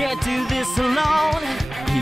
can't do this alone.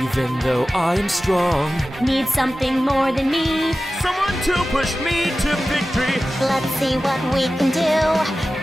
Even though I am strong. Need something more than me. Someone to push me to victory. Let's see what we can do.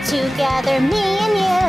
Together, me and you.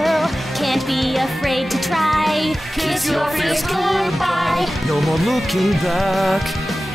Can't be afraid to try. Kiss your fears goodbye. No more looking back.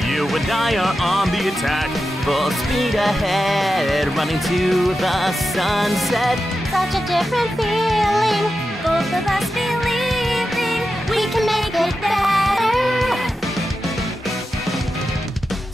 You and I are on the attack. Full speed ahead, running to the sunset. Such a different feeling.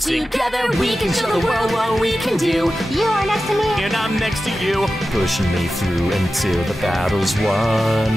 Together we can show the world what we can do. You are next to me. And I'm next to you, pushing me through until the battle's won.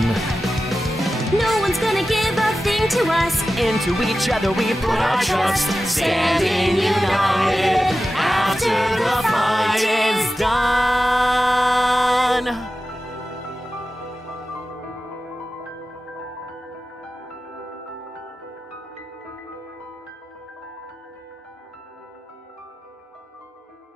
No one's gonna give a thing to us. Into each other we put our trust, standing united